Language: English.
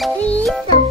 Please.